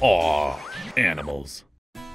Aw, animals.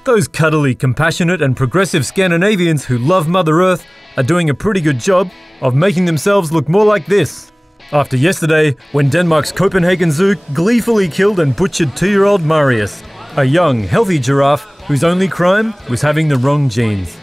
Those cuddly, compassionate, and progressive Scandinavians who love Mother Earth are doing a pretty good job of making themselves look more like this. After yesterday, when Denmark's Copenhagen Zoo gleefully killed and butchered two year old Marius, a young, healthy giraffe whose only crime was having the wrong genes.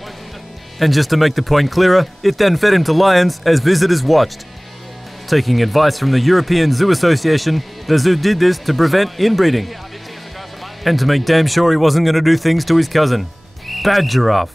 And just to make the point clearer, it then fed him to lions as visitors watched. Taking advice from the European Zoo Association, the zoo did this to prevent inbreeding. And to make damn sure he wasn't going to do things to his cousin. Bad giraffe.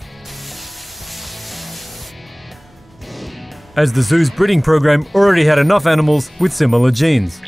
As the zoo's breeding program already had enough animals with similar genes.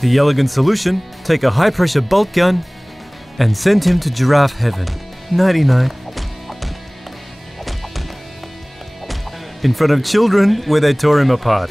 The elegant solution take a high pressure bolt gun and send him to giraffe heaven. Nighty night. In front of children where they tore him apart.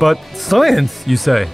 But science, you say?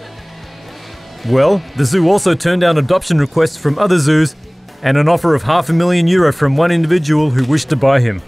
Well, the zoo also turned down adoption requests from other zoos and an offer of half a million euro from one individual who wished to buy him.